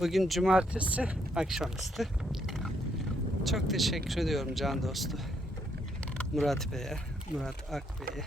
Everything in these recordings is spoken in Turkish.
Bugün cumartesi akşamüstü. Çok teşekkür ediyorum can dostu. Murat Bey'e, Murat Akbey'e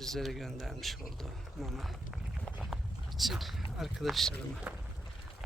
bizlere göndermiş olduğu mama için arkadaşlarımı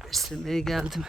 beslemeye geldim.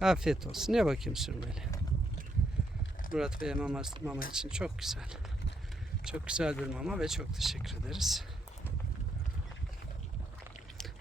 Afiyet olsun. Ne bakayım sürmeli. Murat Bey'e mama, mama için çok güzel. Çok güzel bir mama ve çok teşekkür ederiz.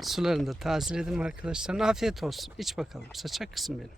Sularını da tazeledim arkadaşlar. Afiyet olsun. İç bakalım. Saçak kızım benim.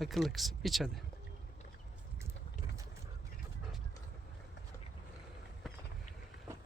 Akıllı kızım. İç hadi.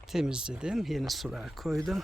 Temizledim. Yeni sular koydum.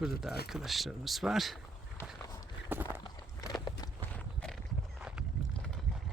Burada da arkadaşlarımız var.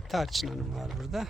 Tarçın Hanım var burada.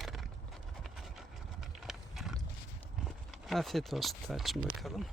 Afiyet olsun Tarçın bakalım.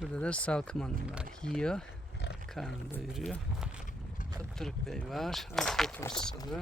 Burada da Salkım Hanım var. Yiyor. Karnını doyuruyor. Kıttırık Bey var. Afiyet olsun sana.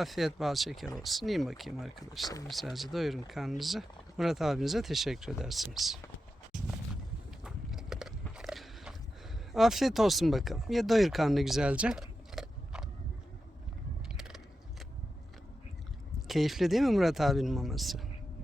Afiyet bal şeker olsun. Yiyin bakayım arkadaşlar. Güzelce doyurun karnınızı. Murat abinize teşekkür edersiniz. Afiyet olsun bakalım. Ye doyur karnını güzelce. Keyifli değil mi Murat abinin maması?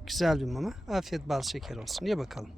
Güzel bir mama. Afiyet bal şeker olsun. Ye bakalım.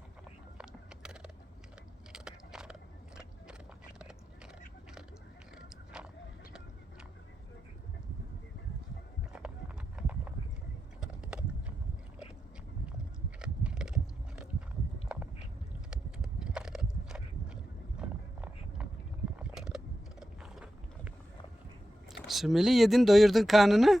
Sümeli yedin doyurdun karnını.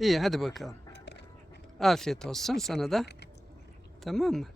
İyi hadi bakalım. Afiyet olsun sana da. Tamam mı?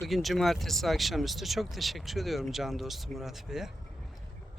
Bugün cumartesi akşamüstü. Çok teşekkür ediyorum can dostum Murat Bey'e.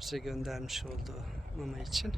Bize göndermiş olduğu mama için.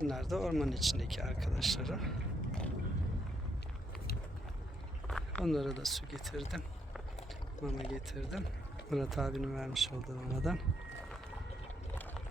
Bunlar da orman içindeki arkadaşlarım. Onlara da su getirdim. Mama getirdim. Murat abinin vermiş olduğu mamadan.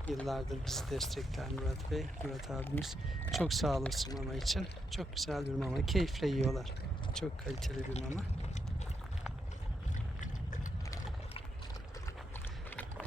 Yıllardır bizi destekler Murat Bey. Murat abimiz çok sağ olasın mama için. Çok güzel bir mama. Keyifle yiyorlar. Çok kaliteli bir mama.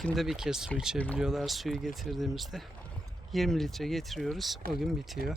Günde bir kez su içebiliyorlar suyu getirdiğimizde. 20 litre getiriyoruz. O gün bitiyor.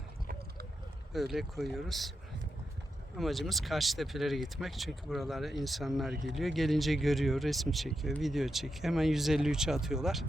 Öyle koyuyoruz. Amacımız karşı tepelere gitmek. Çünkü buralara insanlar geliyor. Gelince görüyor, resim çekiyor, video çekiyor. Hemen 153'e atıyorlar.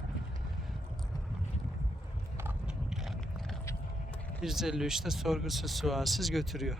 153'te sorgusuz sualsiz götürüyor.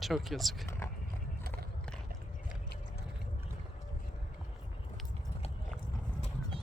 Çok yazık.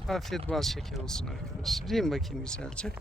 Afiyet bal şeker olsun arkadaşlar. Yiyin bakayım güzelce.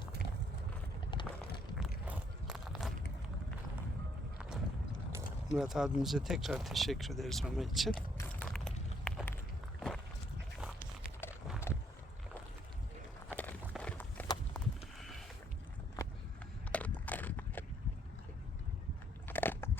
Murat abimize tekrar teşekkür ederiz mama için.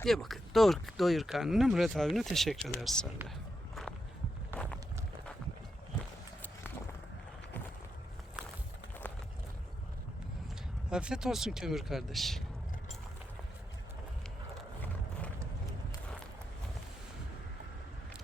Ye bakın. Doyur, doyur karnını. Murat abine teşekkür ederiz sana da. Afiyet olsun kömür kardeş.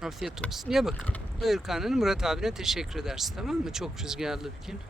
Afiyet olsun. Ye bakalım. Doyur karnını Murat abine teşekkür edersin tamam mı? Çok rüzgarlı bir gün.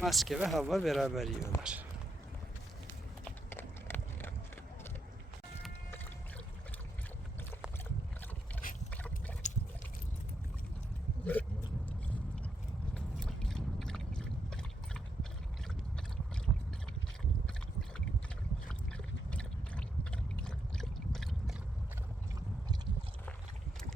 Maske ve hava beraber yiyorlar.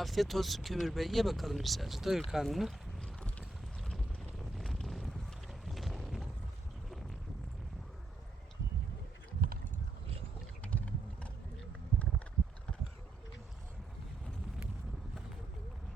Afiyet olsun Kömür Bey. Ye bakalım güzelce. Doyur karnını.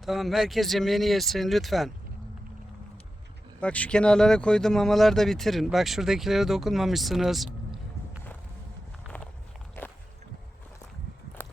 Tamam herkes yemeğini yesin lütfen. Bak şu kenarlara koyduğum mamaları da bitirin. Bak şuradakilere dokunmamışsınız.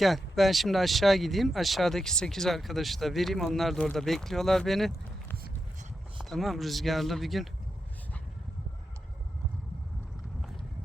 Gel ben şimdi aşağı gideyim. Aşağıdaki 8 arkadaşı da vereyim. Onlar da orada bekliyorlar beni. Tamam rüzgarlı bir gün.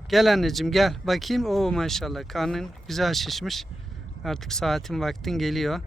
Gel anneciğim gel. Bakayım. Oo maşallah karnın güzel şişmiş. Artık saatin vaktin geliyor.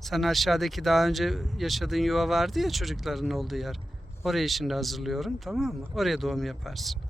Sen aşağıdaki daha önce yaşadığın yuva vardı ya çocukların olduğu yer. Orayı şimdi hazırlıyorum tamam mı? Oraya doğum yaparsın.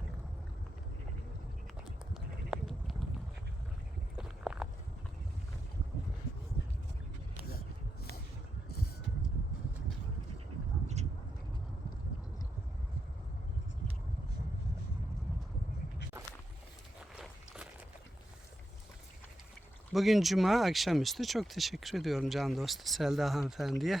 Bugün cuma akşamüstü çok teşekkür ediyorum can dostu Selda hanımefendiye.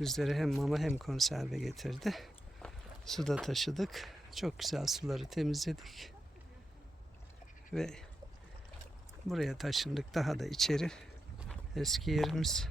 Bizlere hem mama hem konserve getirdi. Suda taşıdık. Çok güzel suları temizledik. Ve buraya taşındık daha da içeri. Eski yerimiz.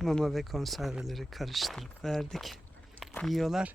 Mama ve konserveleri karıştırıp verdik. Yiyorlar.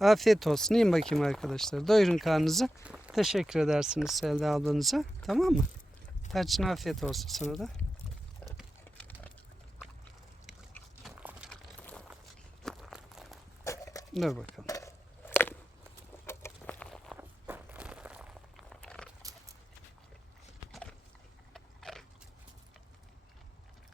Afiyet olsun. Yiyin bakayım arkadaşlar. Doyurun karnınızı. Teşekkür edersiniz Selda ablanıza. Tamam mı? Tarçın afiyet olsun sana da. Dur bakalım.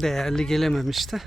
Değerli gelememişti.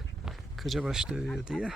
Kocabaş dövüyor diye.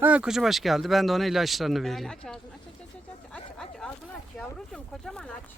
Ha kocabaş geldi. Ben de ona ilaçlarını vereyim. aç ağzını. Aç aç aç aç aç aç ağzını aç yavrucuğum kocaman aç.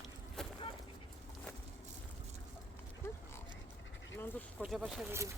Dur koca başa vereyim.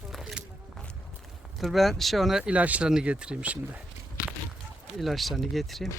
Dur ben şey ona ilaçlarını getireyim şimdi. İlaçlarını getireyim.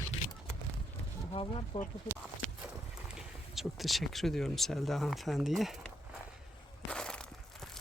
Çok teşekkür ediyorum Selda hanımefendiye.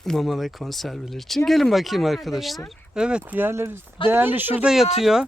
Mama ve konserveler için. Gelin bakayım arkadaşlar. Evet diğerleri değerli şurada yatıyor.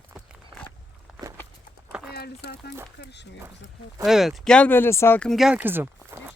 Değerli zaten karışmıyor bize. Evet gel böyle Salkım gel kızım.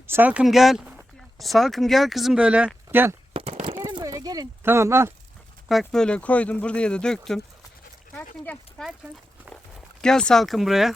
Salkım gel. Salkım gel kızım böyle. Gel. Gelin böyle gelin. Tamam al. Bak böyle koydum buraya da döktüm. Tarçın gel Tarçın. Gel Salkım buraya.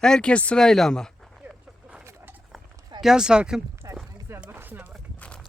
Herkes sırayla ama. Gel Salkım. Güzel bak şuna bak.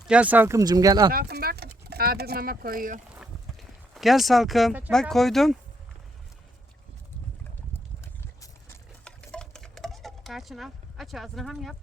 Gel Salkımcığım gel al. Tarçın bak. Abi mama koyuyor. Gel Salkım. Bak koydum. Tarçın al. Aç ağzını ham yap.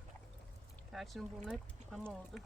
Tarçının burnu hep mama oldu.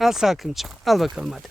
Al Salkımcığım. Al bakalım hadi.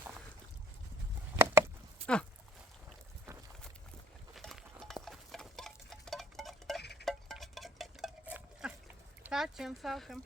Tarçın salkım.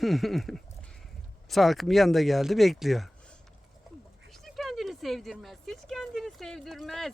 Salkım yanında geldi bekliyor. Hiç kendini sevdirmez. Hiç kendini sevdirmez.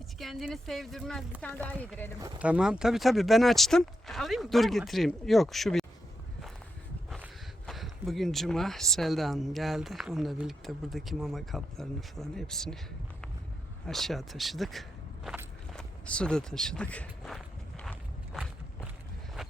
Hiç kendini sevdirmez. Bir tane daha yedirelim. Tamam tabi tabi ben açtım. Alayım mı? Dur Var mı? getireyim. Yok şu bir. Bugün cuma Selda Hanım geldi. Onunla birlikte buradaki mama kaplarını falan hepsini aşağı taşıdık. Su da taşıdık.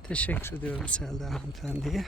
Teşekkür ediyorum Selda hanımefendiye.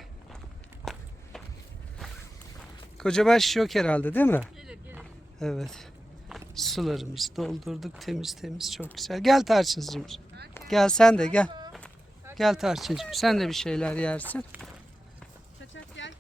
Kocabaş yok herhalde değil mi? Gelir gelir. Evet. Sularımızı doldurduk temiz temiz çok güzel. Gel Tarçıncığım. Gel sen de gel. Gel Tarçıncığım sen de bir şeyler yersin. Çaçak gel.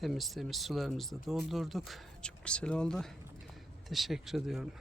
Temiz temiz sularımızı da doldurduk. Çok güzel oldu. Teşekkür ediyorum.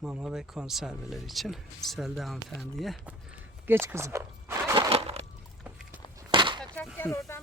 Mama ve konserveler için Selda hanımefendiye. Geç kızım. Çaçak gel oradan.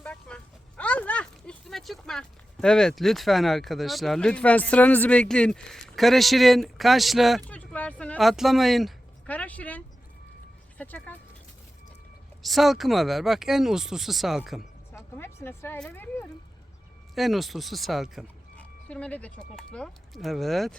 Allah üstüme çıkma. Evet lütfen arkadaşlar. Gördük Lütfen beni. sıranızı bekleyin. Kara şirin, kaşlı Çocuklarsınız. atlamayın. Kara şirin. Çaçak al. Salkıma ver. Bak en uslusu salkım. Salkım hepsine sırayla veriyorum. En uslusu salkım. Sürmeli de çok uslu. Evet.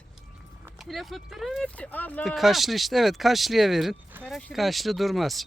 File fıttırın hepsi. Allah. Kaşlı işte evet kaşlıya verin. Kara şirin. Kaşlı durmaz.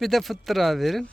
Bir de fıttıra verin.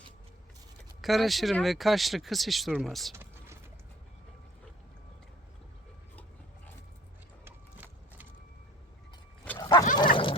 Kara şirin ve kaşlı kız hiç durmaz.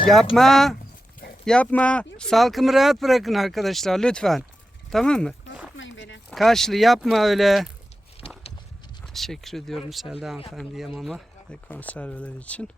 Yapma. Yapma. Salkımı rahat bırakın arkadaşlar lütfen. Tamam mı? Korkutmayın beni. Kaşlı yapma öyle. Teşekkür ediyorum Selda hanımefendiye mama ve konserveler için.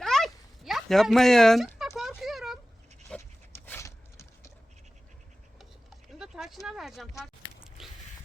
Ay! Yap. Yapmayın. Çıkma korkuyorum. Bunu da tarçına vereceğim. Tar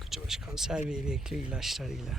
Kocabaş konserveyi bekliyor ilaçlarıyla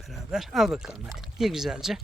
beraber. Al bakalım hadi. Ye güzelce.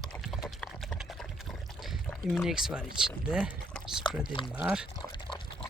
Iminex var içinde. Spradin var.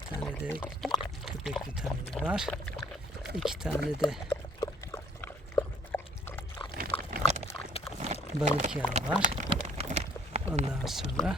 Bir tane de köpek vitamini var. İki tane de balık yağı var. Ondan sonra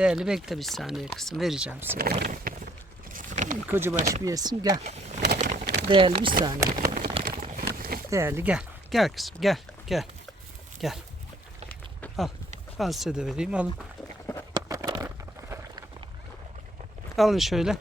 Değerli bekle bir saniye kızım. Vereceğim size. Kocabaş bir yesin. Gel. Değerli bir saniye. Değerli gel. Gel kızım gel. Gel. Gel. Al. Al size de vereyim. Alın. Alın şöyle.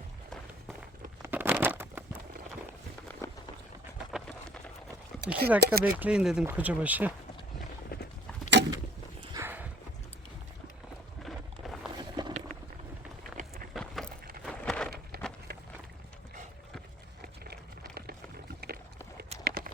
İki dakika bekleyin dedim kocabaşı.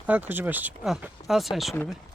Al kocabaşçım al. Al sen şunu bir.